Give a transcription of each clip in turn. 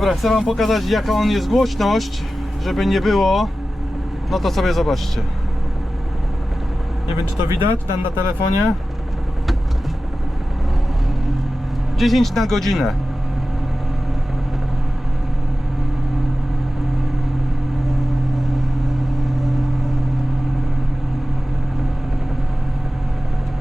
Dobra, chcę wam pokazać jaka on jest głośność, żeby nie było. No to sobie zobaczcie. Nie wiem czy to widać ten na telefonie. 10 na godzinę.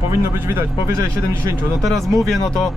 Powinno być widać powyżej 70. No teraz mówię, no to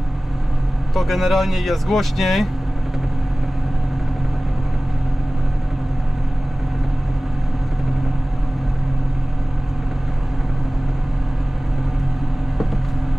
to generalnie jest głośniej.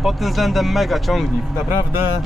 Pod tym względem mega ciągnik, naprawdę.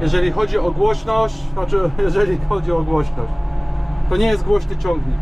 Jeżeli chodzi o głośność, znaczy jeżeli chodzi o głośność, to nie jest głośny ciągnik.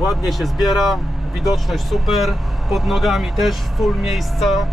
Ładnie się zbiera, widoczność super, pod nogami też full miejsca.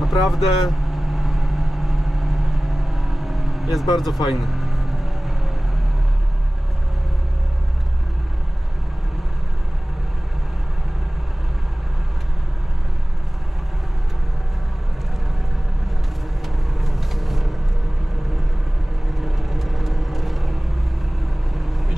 Naprawdę jest bardzo fajny.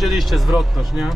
Widzieliście zwrotność, nie?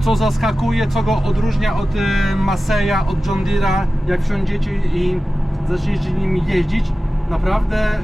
Co zaskakuje, co go odróżnia od y, Maseya, od John Deere'a, jak wsiądziecie i zaczniecie nimi jeździć, naprawdę y,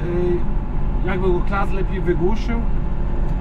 jakby go klas lepiej wygłuszył,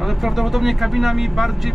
ale prawdopodobnie kabina mi bardziej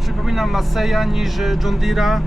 przypomina Maseya niż John Deere'a.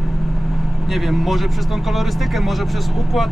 Nie wiem, może przez tą kolorystykę, może przez układ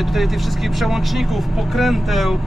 y, tutaj tych wszystkich przełączników, pokręteł.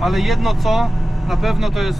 Ale jedno co, na pewno to jest,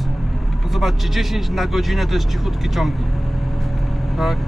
no zobaczcie, 10 na godzinę to jest cichutki ciągnik. Tak.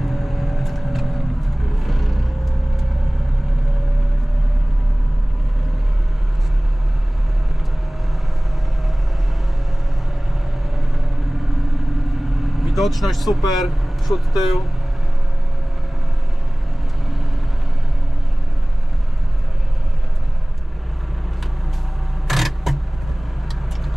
Widoczność super, przód, tył.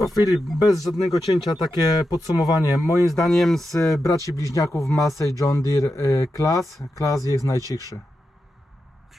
To Filip, bez żadnego cięcia takie podsumowanie. Moim zdaniem z braci bliźniaków Massey John Deere y, Class, Class jest najcichszy.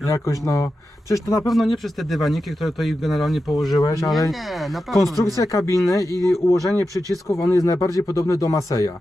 Jakoś no, przecież to na pewno nie przez te dywaniki, które tutaj generalnie położyłeś, ale nie, na pewno konstrukcja nie. kabiny i ułożenie przycisków, on jest najbardziej podobny do Masseya.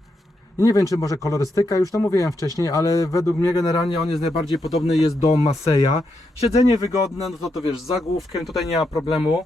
I Nie wiem, czy może kolorystyka, już to mówiłem wcześniej, ale według mnie generalnie on jest najbardziej podobny jest do Masseya. Siedzenie wygodne, no to to wiesz, z zagłówkiem tutaj nie ma problemu.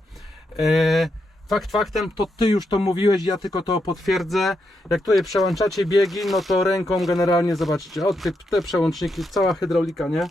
E, Fakt faktem, to ty już to mówiłeś, ja tylko to potwierdzę. Jak tutaj przełączacie biegi, no to ręką generalnie zobaczycie, o te, te przełączniki, cała hydraulika, nie?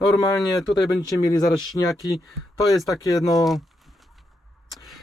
Normalnie tutaj będziecie mieli zaraz śniaki. To jest takie no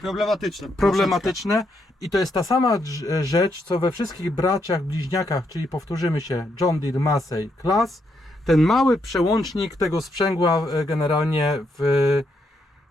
Problematyczne. problematyczne i to jest ta sama dż- rzecz, co we wszystkich braciach, bliźniakach, czyli powtórzymy się, John Deere, Massey, Class, ten mały przełącznik tego sprzęgła e, generalnie w,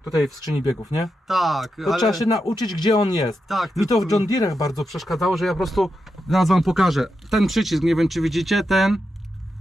tutaj w skrzyni biegów, nie? Tak, To ale... trzeba się nauczyć, gdzie on jest. Tak, Mi to w John Deere'ach bardzo przeszkadzało, że ja po prostu, zaraz wam pokażę, ten przycisk, nie wiem czy widzicie, ten,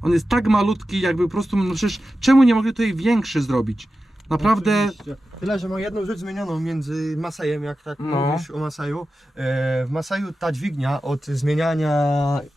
on jest tak malutki, jakby po prostu, no przecież czemu nie mogli tutaj większy zrobić? Naprawdę, Oczywiście. Tyle, że mam jedną rzecz zmienioną między Masejem, jak tak No. mówisz o Maseju. E, w Maseju ta dźwignia od zmieniania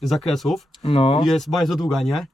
zakresów no, jest bardzo długa, nie?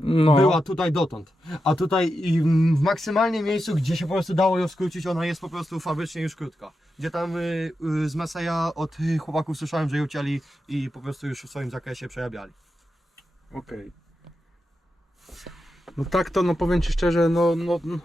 No. Była tutaj dotąd. A tutaj i w maksymalnym miejscu, gdzie się po prostu dało ją skrócić, ona jest po prostu fabrycznie już krótka. Gdzie tam y, y, z Maseja od y, chłopaków słyszałem, że ją ciali i po prostu już w swoim zakresie przerabiali. Okej. No tak to, no powiem Ci szczerze, no, no, no.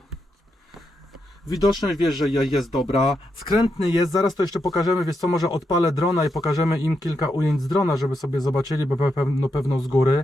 Widoczność wiesz, że je- jest dobra. Skrętny jest, zaraz to jeszcze pokażemy, wiesz co, może odpalę drona i pokażemy im kilka ujęć z drona, żeby sobie zobaczyli, bo pe- pewno, pewno z góry.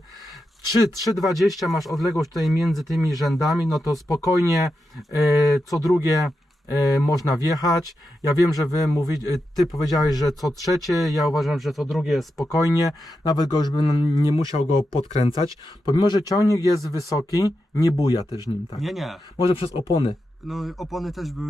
3, 3,20 masz odległość tutaj między tymi rzędami, no to spokojnie e, co drugie e, można wjechać. Ja wiem, że wy mówi, e, ty powiedziałeś, że co trzecie, ja uważam, że co drugie spokojnie, nawet go już bym nie musiał go podkręcać. Pomimo, że ciągnik jest wysoki, nie buja też nim, tak? Nie, nie. Może przez opony. No opony też były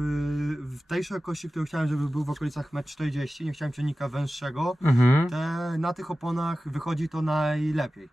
w tej szerokości, którą chciałem, żeby był w okolicach 1,40 m, nie chciałem ciągnika węższego. Mhm. Te, na tych oponach wychodzi to najlepiej.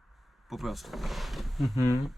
Po prostu. Mhm.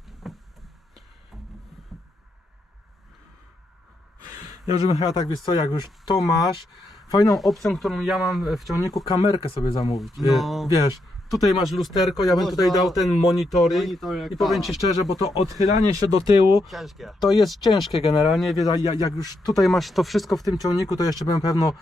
Ja już bym chyba tak, wiesz co, jak już to masz, fajną opcją, którą ja mam w ciągniku, kamerkę sobie zamówić. No. Y, Wiesz, tutaj masz lusterko, ja bym Można- tutaj dał ten monitoring i powiem tak. Ci szczerze, bo to odchylanie się do tyłu, Ciężkie. to jest ciężkie generalnie, wie- jak, jak już tutaj masz to wszystko w tym ciągniku, to jeszcze bym pewno,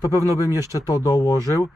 to pewno bym jeszcze to dołożył.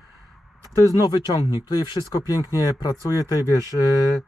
To jest nowy ciągnik, tutaj wszystko pięknie pracuje, tutaj wiesz, yy,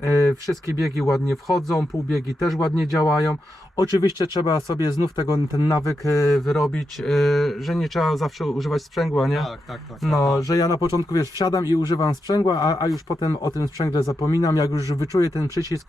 yy, wszystkie biegi ładnie wchodzą, półbiegi też ładnie działają. Oczywiście trzeba sobie znów tego, ten nawyk yy, wyrobić, yy, że nie trzeba zawsze używać sprzęgła, nie? Tak, tak, tak. No, tak. że ja na początku wiesz, wsiadam i używam sprzęgła, a, a już potem o tym sprzęgle zapominam. Jak już wyczuję ten przycisk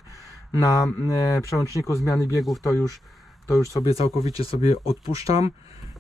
na e, przełączniku zmiany biegów, to już, to już sobie całkowicie sobie odpuszczam.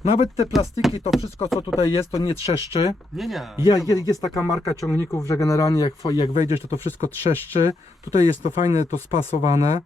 Nawet te plastiki, to wszystko co tutaj jest, to nie trzeszczy. Nie, nie. Ja, je- jest taka marka ciągników, że generalnie jak, jak wejdziesz, to to wszystko trzeszczy. Tutaj jest to fajne, to spasowane.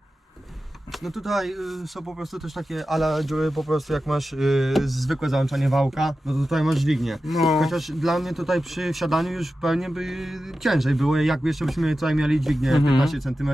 No tutaj y, są po prostu też takie ala dziury po prostu jak masz y, zwykłe załączanie wałka, no to tutaj masz dźwignię. No, Chociaż dla mnie tutaj przy wsiadaniu już pewnie by ciężej było, jakby jeszcze byśmy tutaj mieli dźwignię Mhm. 15 cm,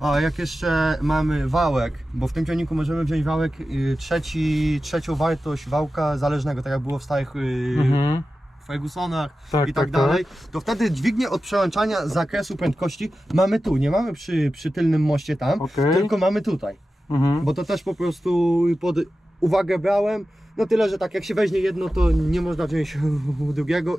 a jak jeszcze mamy wałek, bo w tym ciągniku możemy wziąć wałek y, trzeci, trzecią wartość wałka zależnego, tak jak było w starych y, mhm. Fergusonach tak, i tak, tak, dalej, to wtedy dźwignię od przełączania zakresu prędkości mamy tu, nie mamy przy, przy tylnym moście tam, Okej. tylko mamy tutaj. Mhm. Bo to też po prostu pod uwagę brałem. No tyle, że tak jak się weźmie jedno, to nie można wziąć drugiego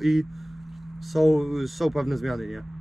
i są, są pewne zmiany, nie?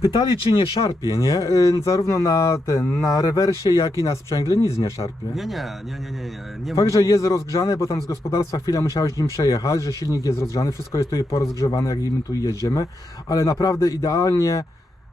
Pytali, czy nie szarpie, nie? Y, Zarówno na, ten, na rewersie, jak i na sprzęgle nic nie szarpie. Nie, nie, nie, nie, nie, nie. nie Fakt, że jest rozgrzany, bo tam z gospodarstwa chwilę musiałeś nim przejechać, że silnik jest rozgrzany, wszystko jest tutaj porozgrzewane, jak my tu jedziemy, ale naprawdę idealnie,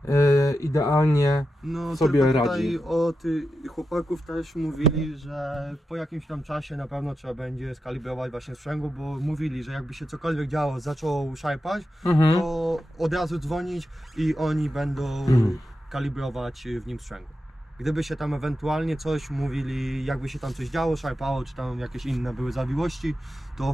e, idealnie, no, sobie tylko radzi. tutaj od y, chłopaków też mówili, że po jakimś tam czasie na pewno trzeba będzie skalibrować właśnie sprzęgło, bo mówili, że jakby się cokolwiek działo, zaczął szarpać, mhm. to od razu dzwonić i oni będą Mhm. kalibrować w nim sprzęgło. Gdyby się tam ewentualnie coś mówili, jakby się tam coś działo, szarpało, czy tam jakieś inne były zawiłości, to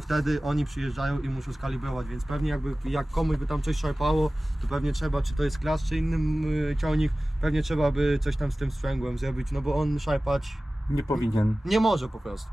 wtedy oni przyjeżdżają i muszą skalibrować, więc pewnie jakby jak komuś by tam coś szarpało, to pewnie trzeba, czy to jest klas, czy innym y, ciągnik, pewnie trzeba by coś tam z tym sprzęgłem zrobić, no bo on szarpać nie powinien. nie może po prostu.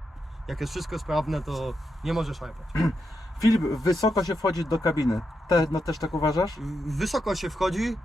Jak jest wszystko sprawne, to nie może szarpać. Filip, wysoko się wchodzi do kabiny. Te, no też tak uważasz? Wysoko się wchodzi.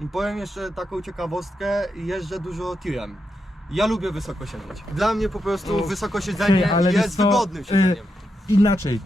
I powiem jeszcze taką ciekawostkę, jeżdżę dużo tirem. Ja lubię wysoko siedzieć. Dla mnie po prostu No, wysoko siedzenie Ty, ale jest co, wygodnym y, siedzeniem. Inaczej.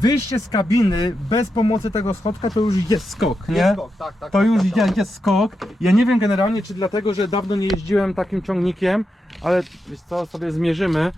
Wyjście z kabiny bez pomocy tego schodka to już jest skok, nie? Jest skok, tak, tak, To tak, już tak, jest, tak. jest skok. Ja nie wiem generalnie, czy dlatego, że dawno nie jeździłem takim ciągnikiem, ale wiesz co, sobie zmierzymy.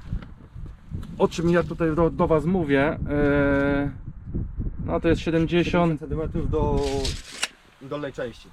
O czym ja tutaj do, do Was mówię. Eee, no to jest 70. 70 cm do dolnej części.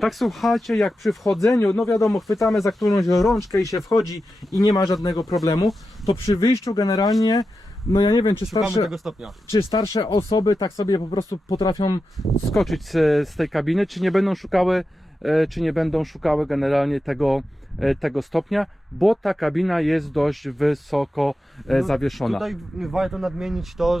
Tak słuchajcie, jak przy wchodzeniu, no wiadomo, chwytamy za którąś rączkę i się wchodzi i nie ma żadnego problemu, to przy wyjściu generalnie, no ja nie wiem, czy Szukamy starsze, tego stopnia. czy starsze osoby tak sobie po prostu potrafią skoczyć z, z tej kabiny, czy nie będą szukały, e, czy nie będą szukały generalnie tego, e, tego stopnia, bo ta kabina jest dość wysoko e, No, zawieszona. Tutaj warto nadmienić to,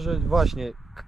że właśnie k-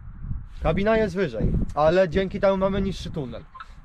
kabina jest wyżej, ale dzięki temu mamy niższy tunel.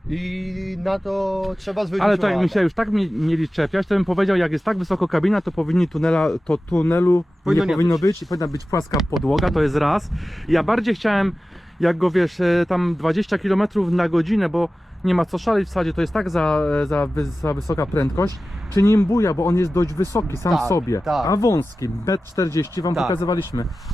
I na to trzeba zwrócić Ale to uwagę. się już tak mi- mieli czepiać, to bym powiedział, jak jest tak wysoko kabina, to powinni tunela, to tunelu Powinno nie nie powinno być. powinna być płaska podłoga, to jest raz. Ja bardziej chciałem, jak go wiesz, e, tam 20 km na godzinę, bo nie ma co szaleć w sadzie, to jest tak za, za, wy- za wysoka prędkość, czy nim buja, bo on jest dość wysoki sam Tak, w sobie, tak. a wąski, B40 wam Tak. pokazywaliśmy.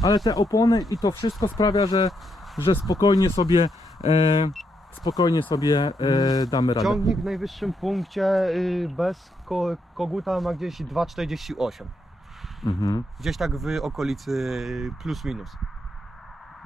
Ale te opony i to wszystko sprawia, że, że spokojnie sobie e, spokojnie sobie e, damy radę. Ciągnik w najwyższym punkcie y, bez ko koguta ma gdzieś 2,48. Mhm. Gdzieś tak w okolicy plus minus.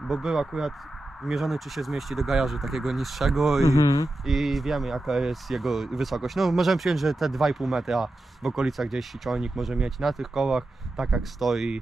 Bo był akurat mierzony czy się zmieści do garażu takiego niższego i, Mhm. i wiemy jaka jest jego wysokość. No możemy przyjąć, że te 2,5 metra w okolicach gdzieś ciągnik może mieć na tych kołach, tak jak stoi,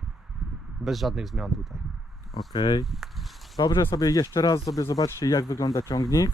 bez żadnych zmian tutaj. Okej. Dobrze, sobie jeszcze raz sobie zobaczcie jak wygląda ciągnik.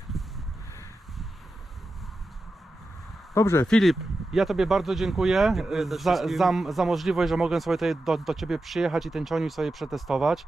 Dobrze, Filip, ja Tobie bardzo dziękuję Dziękuję za, za, za możliwość, że mogłem sobie tutaj do, do Ciebie przyjechać i ten ciągnik sobie przetestować.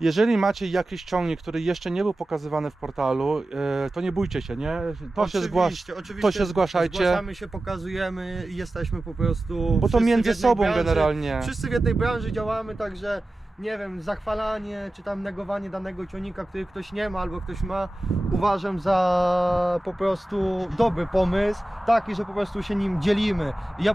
Jeżeli macie jakiś ciągnik, który jeszcze nie był pokazywany w portalu, e, to nie bójcie się, nie? To się, zgłasz, Oczywiście, oczywiście to się zgłaszajcie. Zgłaszamy się, pokazujemy i jesteśmy po prostu. bo to między sobą branży. generalnie. Wszyscy w jednej branży działamy, także nie wiem, zachwalanie czy tam negowanie danego ciągnika, który ktoś nie ma albo ktoś ma, uważam za po prostu dobry pomysł, taki, że po prostu się nim dzielimy. Ja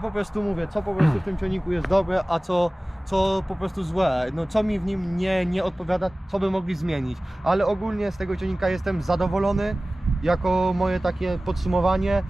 po prostu mówię, co po prostu w tym ciągniku jest dobre, a co, co po prostu złe. No co mi w nim nie, nie odpowiada, co by mogli zmienić. Ale ogólnie z tego ciągnika jestem zadowolony, jako moje takie podsumowanie.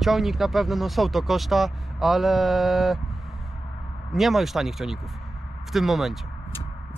Ciągnik na pewno, no są to koszta, ale nie ma już tanich ciągników w tym momencie.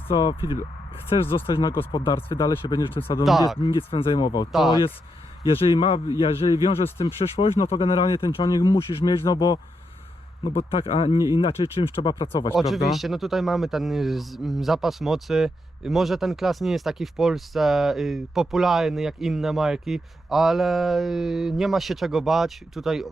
Co, Filip, chcesz zostać na gospodarstwie, dalej się będziesz tym sadem Tak. nie, nic zajmował. To Tak. jest, jeżeli ma, jeżeli wiąże z tym przyszłość, no to generalnie ten ciągnik musisz mieć, no bo, no bo tak, a nie inaczej czymś trzeba pracować, prawda? Oczywiście, no tutaj mamy ten y, z- m, zapas mocy. Może ten klas nie jest taki w Polsce y, popularny jak inne marki, ale y, nie ma się czego bać. Tutaj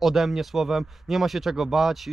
ode mnie słowem, nie ma się czego bać.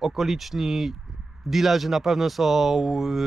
Okoliczni dealerzy na pewno są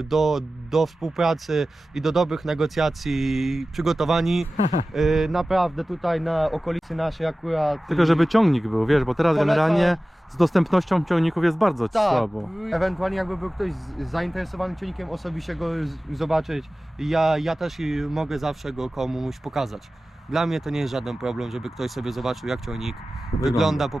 y, do, do współpracy i do dobrych negocjacji przygotowani. Y, Naprawdę tutaj na okolicy naszej akurat. Tylko żeby ciągnik był, wiesz, bo teraz Polecam. generalnie z dostępnością ciągników jest bardzo Tak, słabo. ewentualnie jakby był ktoś z- zainteresowany ciągnikiem, osobiście go z- zobaczyć, ja, ja też i mogę zawsze go komuś pokazać. Dla mnie to nie jest żaden problem, żeby ktoś sobie zobaczył jak ciągnik wygląda, po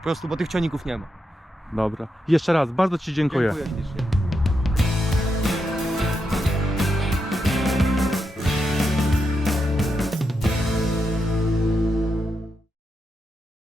prostu, bo tych ciągników nie ma. Dobra. Jeszcze raz, bardzo Ci dziękuję. Dziękuję.